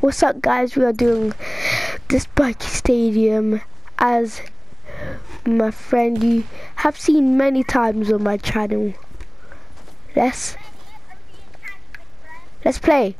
What's up guys, we are doing this Spiky Stadium as my friend you have seen many times on my channel. Let's let's play.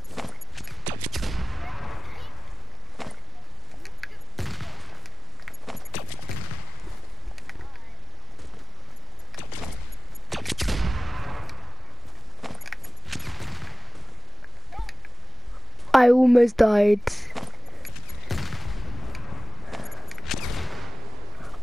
I almost died.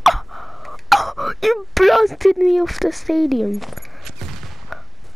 Oh, oh, you blasted me off the stadium.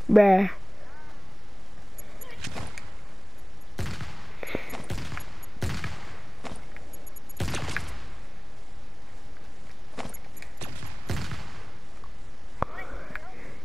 Bruh.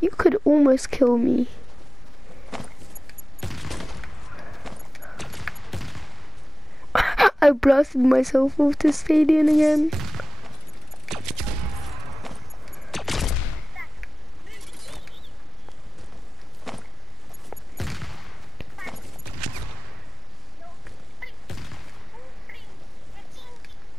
You could almost kill me. I blasted myself off the stadium again.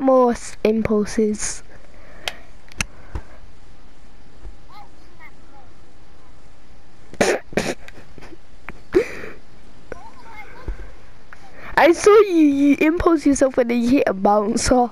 Get more impulses. I saw you, you impulse yourself when you hit a bouncer.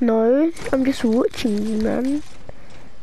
No, I'm just watching you, man.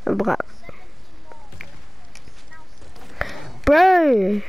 Bro. Bro.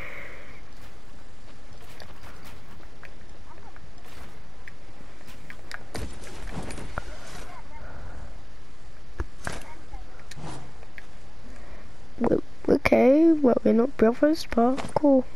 Okay, well, we're not brothers, but cool.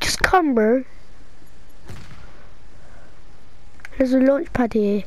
Just come, bro. There's a launch pad here.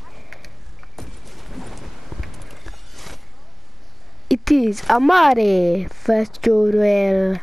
It is Amare, first duel.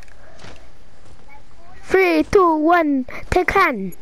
Three, two, one, take hand.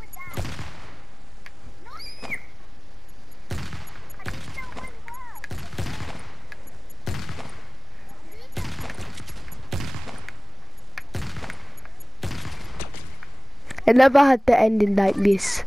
I never had the ending like this.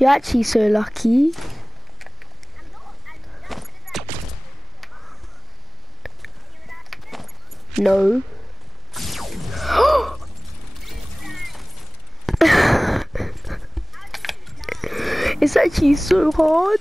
You're actually so lucky. No. Actually so hot.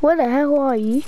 Where the hell are you?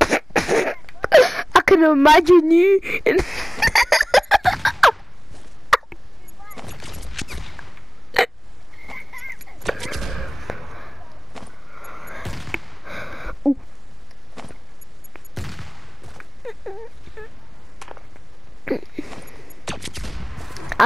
I can imagine you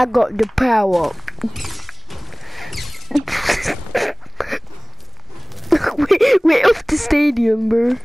I got the power. we're, we're off the stadium, bro.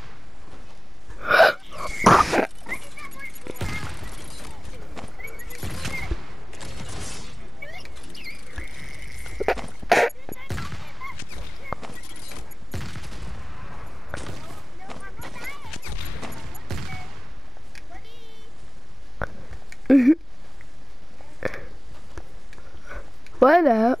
What up?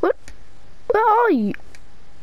What? Where are you?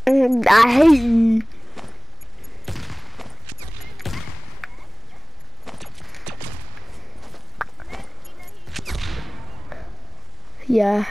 Um, I hate you. Yeah.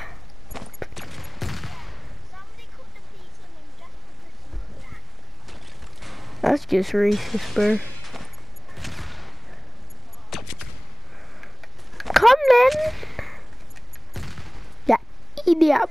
That's just racist, bro.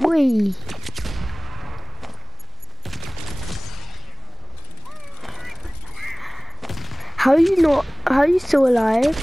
Boy. How are you not, how are you still alive?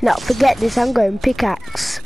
Now forget this, I'm going pickaxe.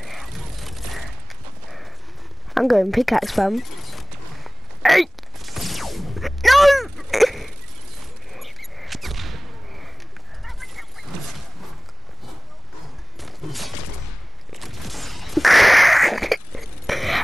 I'm going pickaxe, fam. Hey! No!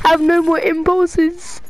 I impulses.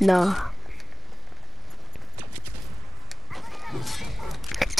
No.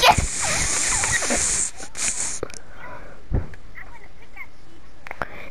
Yes!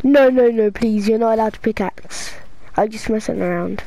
No, no, no, please. You're not allowed to pickaxe. I'm just messing around.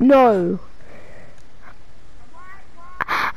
No.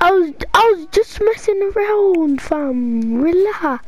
I was, I was just messing around, fam. Relax.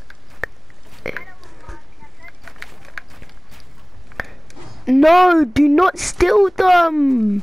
No, do not steal them.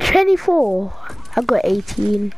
Twenty-four. I got eighteen.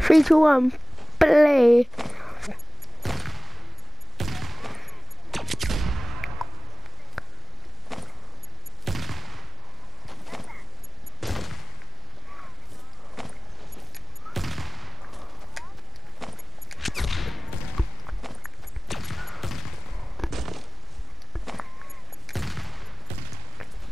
Three, two, one, play.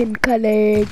Instant college.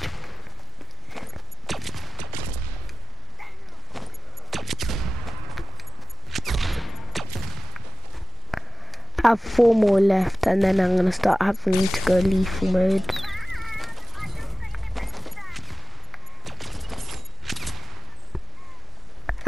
I have four more left and then I'm gonna start having to go lethal mode.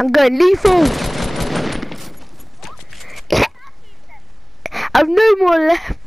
I'm going lethal! I've no more left.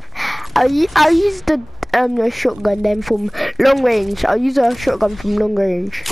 I'll, I'll use the um a shotgun then from long range. I'll use a shotgun from long range.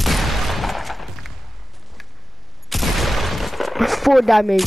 Four damage.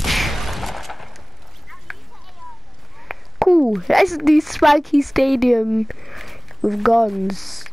Cool. Let's do Spiky Stadium with guns.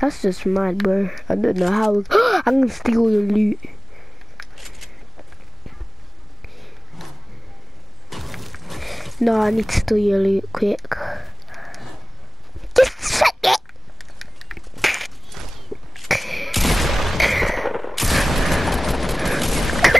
That's just mad, bro. I don't know how. I'm gonna steal your loot. No, I need to steal your loot quick. Just shut it!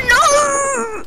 No!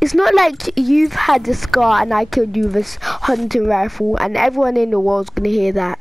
It's not like you've had the scar and I killed you with this hunting rifle and everyone in the world's gonna hear that.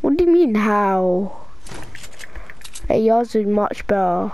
What do you mean how? Hey, yours is much better.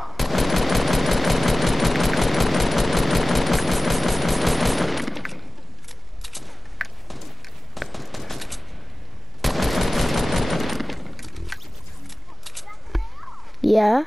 Yeah.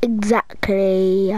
Exactly.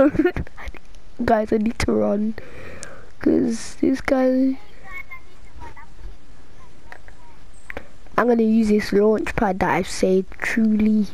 Guys, I need to run. Because this guy... I'm going to use this launch pad that I've saved truly.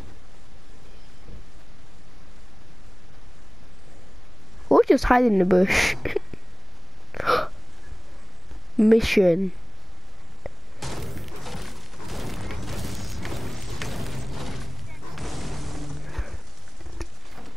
Or just hide in the bush. Mission.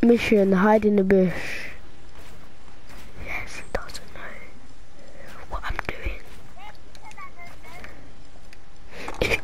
mission, hide in the bush. Yes, he doesn't know what I'm doing.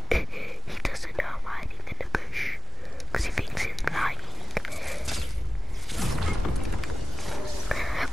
he doesn't know I'm hiding in the bush, because he thinks I'm lying.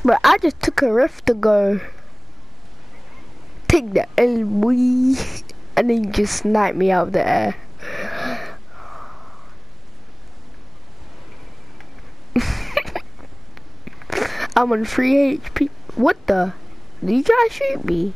But I just took a rift to go. Take the L, boy. and then just snipe me out of the air. I'm on 3 HP. What the? Did you try to shoot me?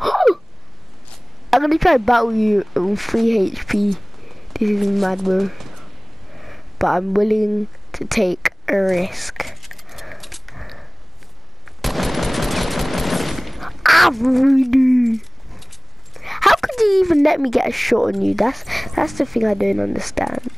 I'm gonna try to battle you on 3 HP. This is mad, bro. But I'm willing to take a risk. Ah, really? How could you even let me get a shot on you? That's that's the thing I don't understand.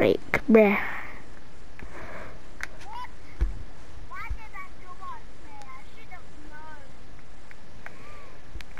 Like, bruh.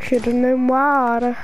Should have known water.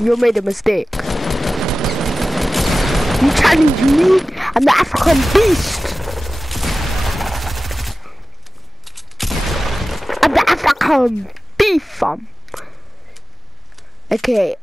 You made a mistake. You challenge me? I'm the African beast. I'm the African beef. Um. Okay.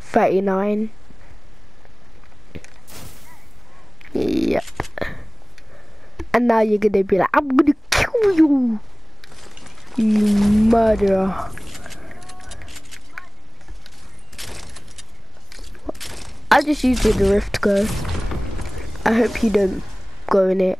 39. Yep. And now you're gonna be like, I'm gonna kill you. You murderer. I just used the rift go. I hope you don't go in it.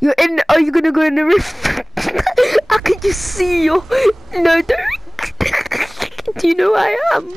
You're in, are you gonna go in the rift? I can just see you. No, don't. Do you know who I am?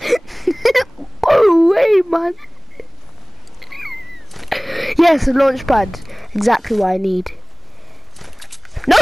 go away, man. Yes, a launch pad. Exactly what I need. No!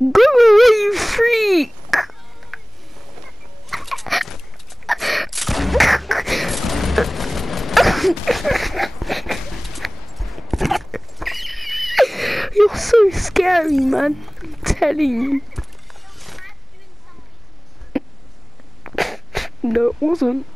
Go away, you freak! You're so scary, man. I'm telling you. No, it wasn't.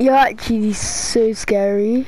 You're actually so scary.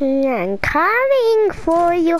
I'm coming for you.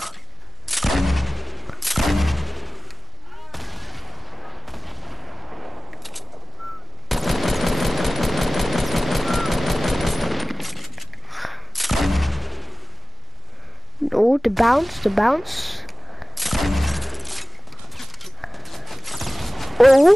Oh, the bounce, the bounce. Oh.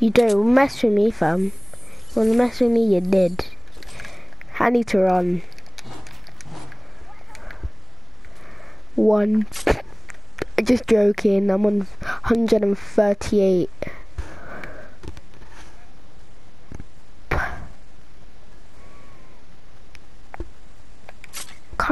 You don't mess with me, fam. You wanna mess with me, you're dead. I need to run. One. I just joking, I'm on 138.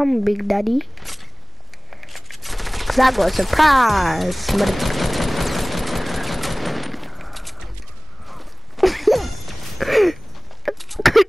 Come, Big Daddy. Cause I got a surprise,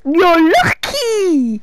You're lucky!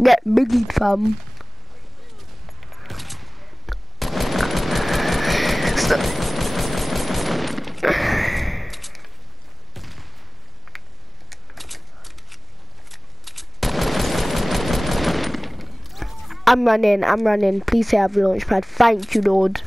Get biggie fam. I'm running, I'm running. Please say I have a launch pad. Thank you, Lord.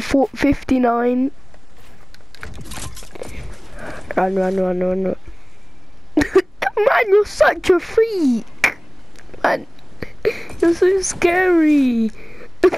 59. Run, run, run, run, run. Man, you're such a freak. Man, you're so scary.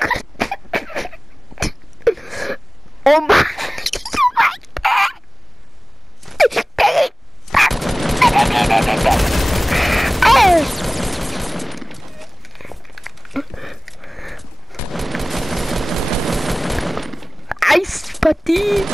oh my. oh! Ice putty.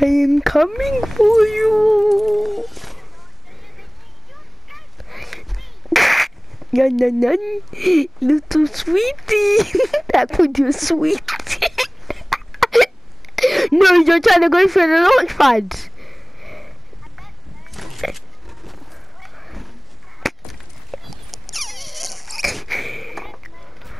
I am coming for you. Yan, little sweetie. that put you sweetie. No, you're trying to go for the launch pad.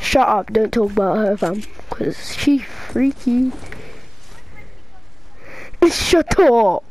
Shut up, don't talk about her fam. Cause she freaky. Shut up.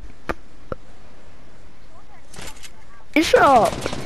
Shut up.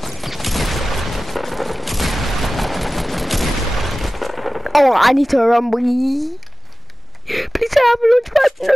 Oh, I need to run, boy. Please have a launch pad. No.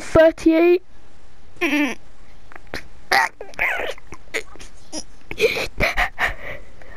Thirty-eight. I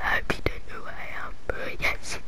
hope you don't know who I am. Yes.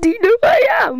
Do you know who I am?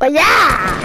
Oh yeah!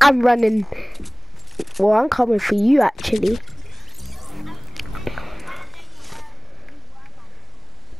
I'm running. Well, I'm coming for you actually.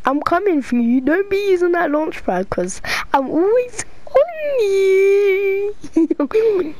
I'm coming for you. Don't be using that launch pad because I'm always on you.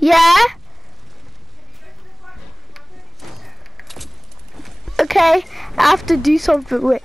yeah? Okay, I have to do something with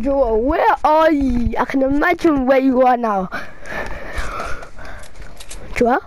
Joel, where are you? I can imagine where you are now. Joel?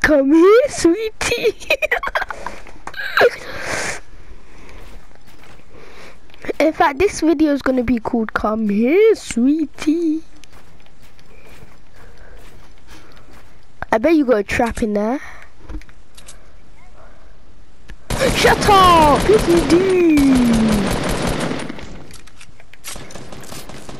Come here, sweetie. In fact, this video is going to be called Come Here, Sweetie. I bet you got a trap in there. Shut up! Yes, you do!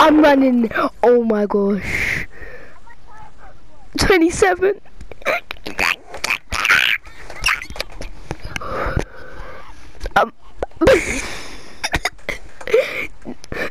I'm running. Oh my gosh. 27. um.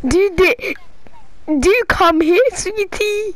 do, do, do come here, sweetie?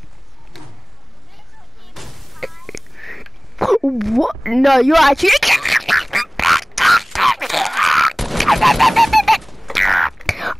What? No, you're actually.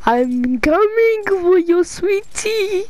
I'm coming for your sweetie.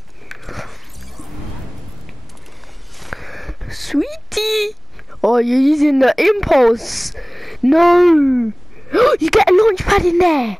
Sweetie. Oh, you're using the impulse. No. you get a launch pad in there.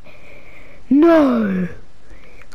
No.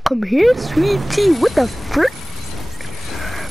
Come here, sweetie. What the frick?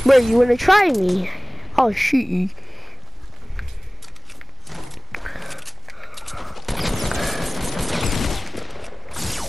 Wait, you wanna try me? Oh, shoot you.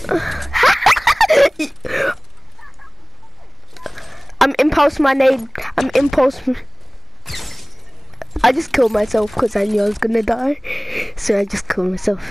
I'm impulse my name. I'm impulse. I just killed myself because I knew I was gonna die. So I just killed myself.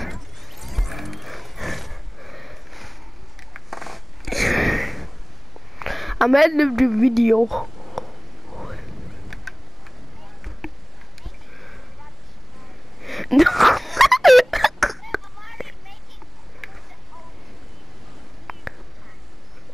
I'm ending the video. No.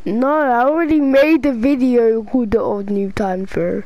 no, I already made the video called the old new time for.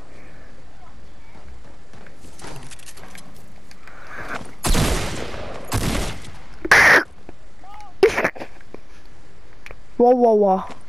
wah wah wah.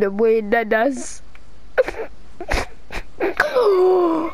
the way that does. Boo!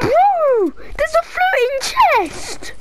Boo! There's a floating chest!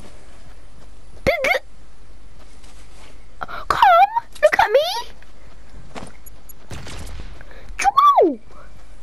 Come! Look at me! Whoa!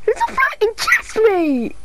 There's a floating chest, mate!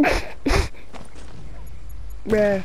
Bruh.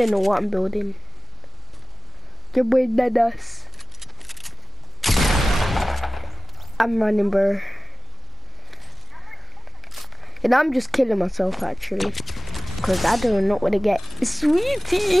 Don't know what I'm building. Your boy Dadas. I'm running, bro. And I'm just killing myself, actually. Because I don't know what to get. Sweetie!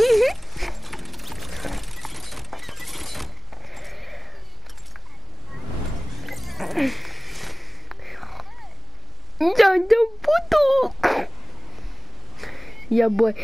Yeah, boy.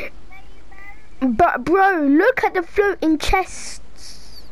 But bro, look at the floating chests.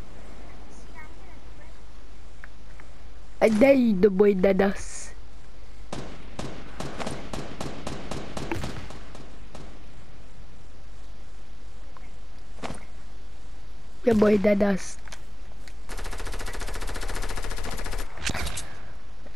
And they the boy that does. Your boy that does.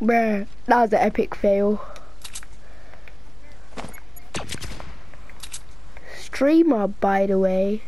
Bruh, that was an epic fail. Streamer, by the way.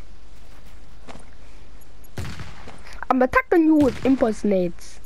I'm attacking you with impulse nades.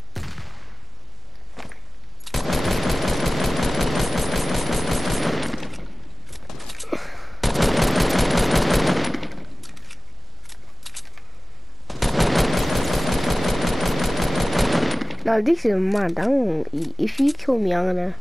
Now this is mad. I. If you kill me, I'm gonna.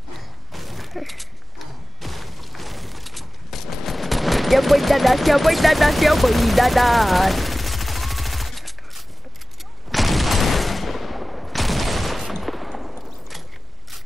Dadah, siapa dadah.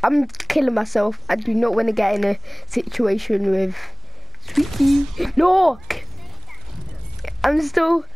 I'm killing myself. I do not want to get in a situation with Sweetie. No! I'm still...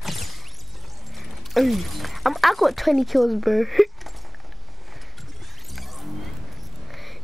I'm, I got 20 kills, bro.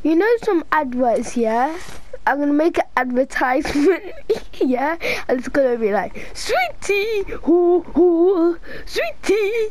you know some adverts, yeah? I'm gonna make an advertisement, yeah, and it's gonna be like, sweetie, ooh, ooh, sweetie.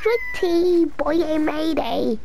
Sweetie, boy, I made a.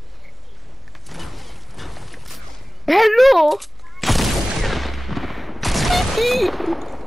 Hello, sweetie.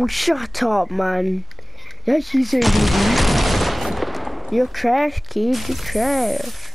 Oh, shut up, man. That's you say, baby. You're trash, kid. You're trash.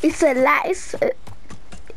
It's a lot. It's a,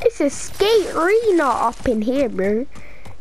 it's a skate arena up in here, bro.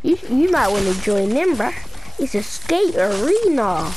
You you might want to join them, bro. It's a skate arena.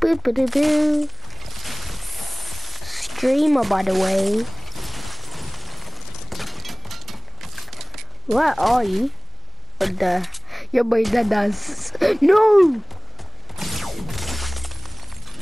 Boo boo boo boo. Streamer, by the way. Where are you? What the? Your boy that does. No!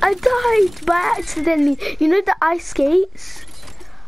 I died by accidentally. You know the ice skates?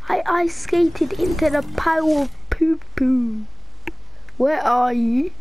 I ice skated into the pile of poo poo. Where are you?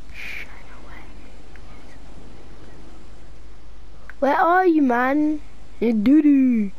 Where are you, man? You doo doo.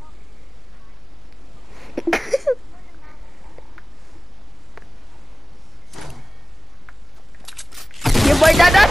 Dadas.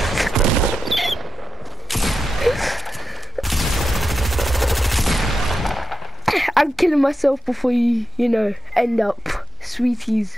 I'm killing myself before you, you know, end up sweeties.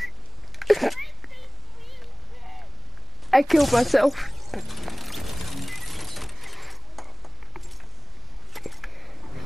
I killed myself.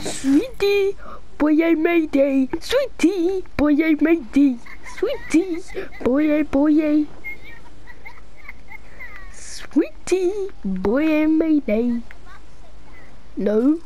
sweetie, boy I made a sweetie, boy I made a sweetie, boy I boy I. Sweetie, boy mayday. No.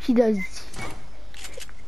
She does.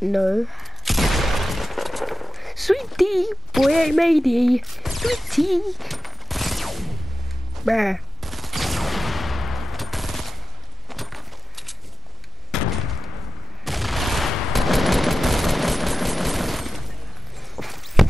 No. Sweetie, boy mayday. Sweetie. Bruh.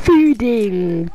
Feeding.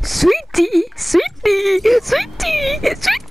Sweetie, sweetie, sweetie, sweetie, sweetie.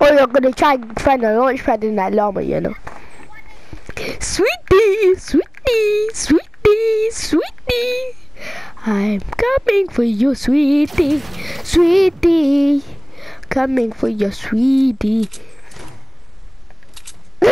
Or you're gonna try and find a launch pad in that llama, you know. Sweetie, sweetie, sweetie, sweetie. I'm coming for you, sweetie, sweetie. Coming for your sweetie.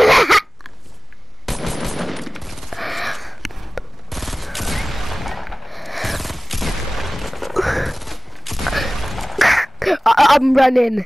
I am running.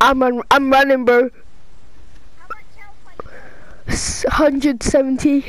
I'm I'm running, bro. 170.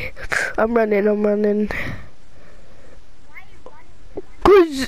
I'm running. I'm running. Cause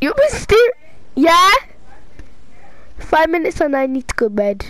you missed it. Yeah. Five minutes and I need to go bed.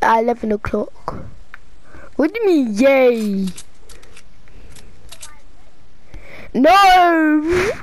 At 11 o'clock. What do you mean, yay? No!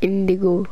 Indigo.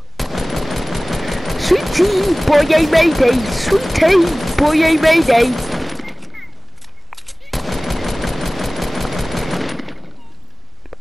Sweetie, boy, I a mayday. Sweetie, boy, I a mayday.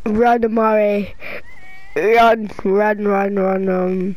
Run, Amari. Run, run, run, run, um.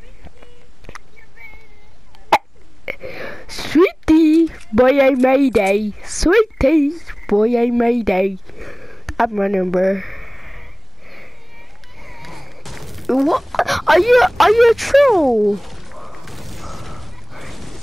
Sweetie, boy, I a mayday. Sweetie, boy, a mayday. I'm running, bro. What? Are you, are you a troll?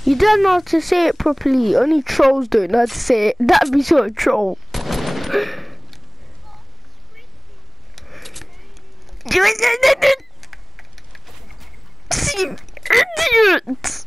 You don't know how to say it properly. Only trolls don't know how to say it. That'd be so troll.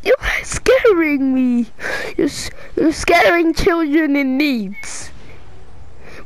You're scaring me. You're, you're scaring children in needs.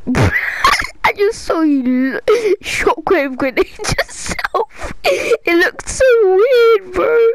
I just saw you shockwave grenade yourself. It looked so weird, bro.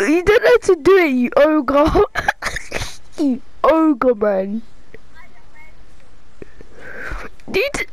you don't know to do it, you ogre. you ogre, man. Did...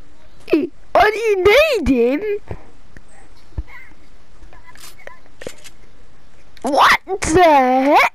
Are you nading? What the heck?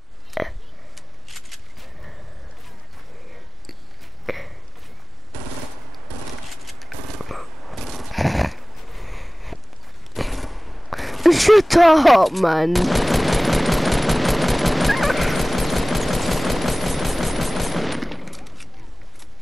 Shut up, man.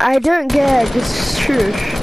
I don't get just shush.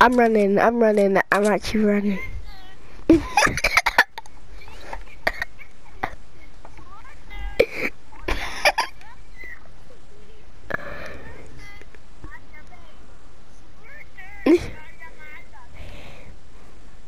I'm running, I'm running, I'm actually running.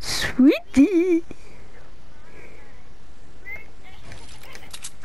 Sweetie.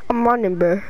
I'm running, bro.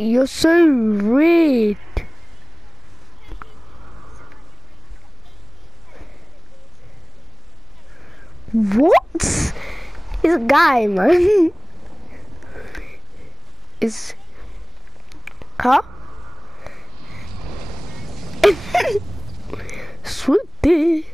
You're so weird. What? He's a guy, man. Is huh? Sweetie,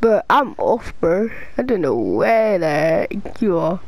but I'm off, bro. I don't know where the you are.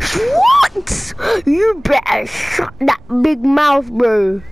What? You better shut that big mouth, bro.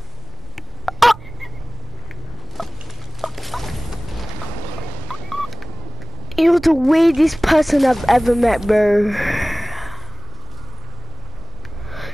You're the weirdest person I've ever met, bro.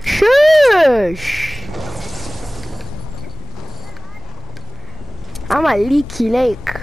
Shush! I'm at Leaky Lake.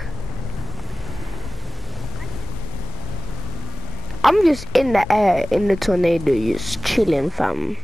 I'm just in the air, in the tornado, just chilling, fam.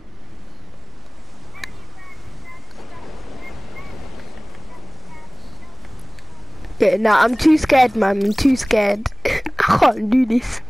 Yeah, nah, I'm too scared, man. I'm too scared. I can't do this.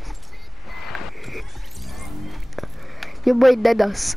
Your boy dead us.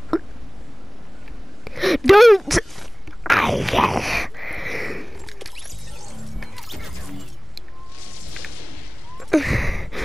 Don't!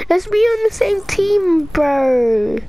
Let's be on the same team, bro.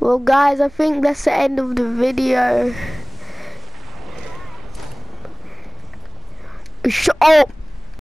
Well, guys, I think that's the end of the video. Shut up!